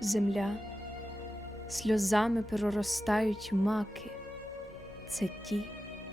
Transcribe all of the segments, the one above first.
земля, сльозами проростають маки. Це ті,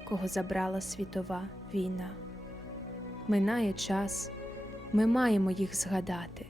кого забрала світова війна. Минає час, ми маємо їх згадати.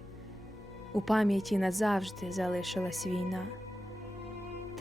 У пам'яті назавжди залишилась війна.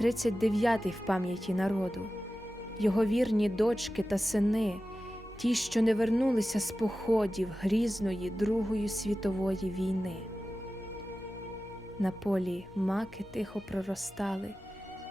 39-й в пам'яті народу, його вірні дочки та сини, ті, що не вернулися з походів грізної Другої світової війни. На полі маки тихо проростали,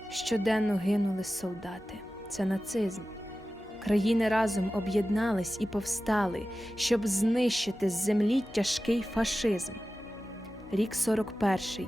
щоденно гинули солдати. Це нацизм. Країни разом об'єднались і повстали, щоб знищити з землі тяжкий фашизм. Рік 41-й.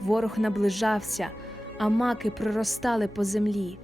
Ворог наближався, а маки проростали по землі.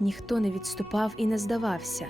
Ніхто не відступав і не здавався.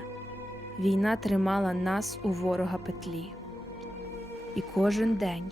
Війна тримала нас у ворога петлі. І кожен день,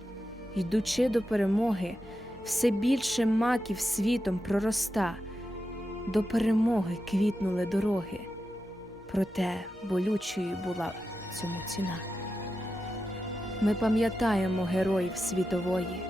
йдучи до перемоги, все більше маків світом пророста. До перемоги квітнули дороги. Проте болючою була цьому ціна. Ми пам'ятаємо героїв світової,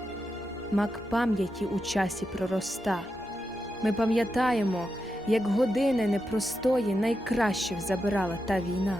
мак пам'яті у часі пророста. Ми пам'ятаємо, як години непростої найкращих забирала та війна.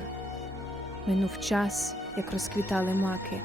Минув час, як розквітали маки,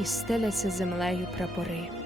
і стеляться землею прапори.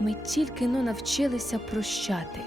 Ми тільки но навчилися прощати.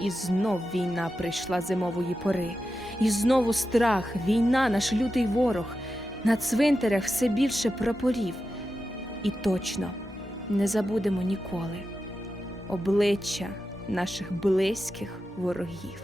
І знов війна прийшла зимової пори, і знову страх, війна, наш лютий ворог, на цвинтарях все більше прапорів. І точно не забудемо ніколи обличчя наших близьких ворогів.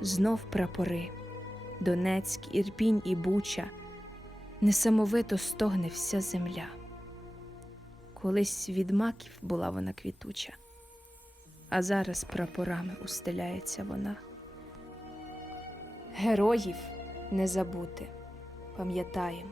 Знов прапори, Донецьк, Ірпінь і Буча, несамовито стогне вся земля. Колись від маків була вона квітуча а зараз прапорами устеляється вона. Героїв не забути, пам'ятаєм.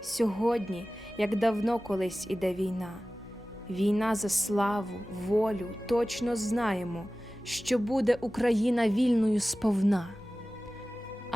Сьогодні, як давно колись іде війна, війна за славу, волю, точно знаємо, що буде Україна вільною сповна.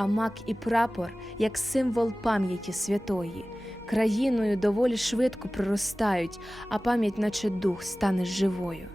А мак і прапор, як символ пам'яті святої, країною доволі швидко проростають, а пам'ять, наче дух, стане живою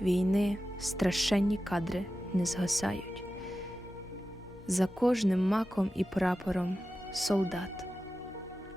війни страшенні кадри не згасають. За кожним маком і прапором солдат,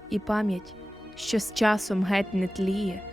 і пам'ять, що з часом геть не тліє,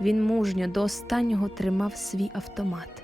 він мужньо до останнього тримав свій автомат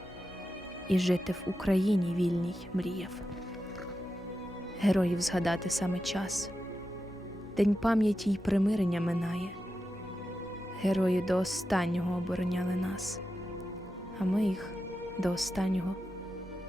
і жити в Україні вільній мріяв. Героїв згадати саме час, День пам'яті й примирення минає. Герої до останнього обороняли нас а ми їх до останнього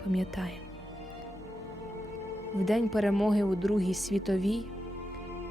пам'ятаємо. В день перемоги у Другій світовій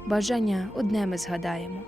бажання одне ми згадаємо,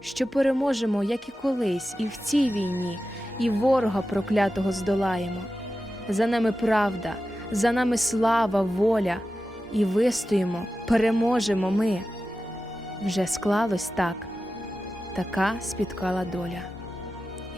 що переможемо, як і колись, і в цій війні, і ворога проклятого здолаємо. За нами правда, за нами слава, воля, і вистоїмо, переможемо ми. Вже склалось так, така спіткала доля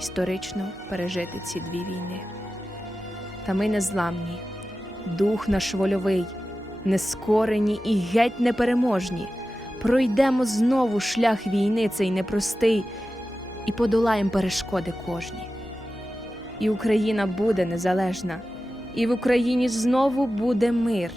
історично пережити ці дві війни. Та ми незламні, дух наш вольовий, нескорені і геть непереможні. Пройдемо знову шлях війни цей непростий і подолаєм перешкоди кожні. І Україна буде незалежна, і в Україні знову буде мир,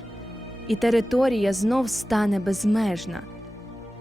і територія знов стане безмежна,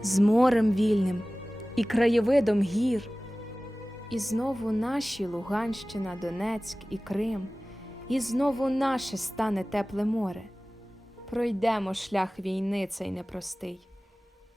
з морем вільним і краєвидом гір. І знову наші Луганщина, Донецьк і Крим, і знову наше стане тепле море. Пройдемо шлях війни цей непростий,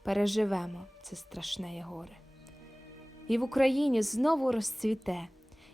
переживемо це страшне горе. І в Україні знову розцвіте,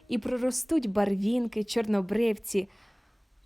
і проростуть барвінки, чорнобривці,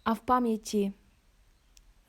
а в пам'яті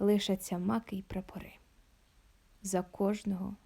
лишаться маки й прапори за кожного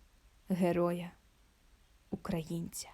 героя українця.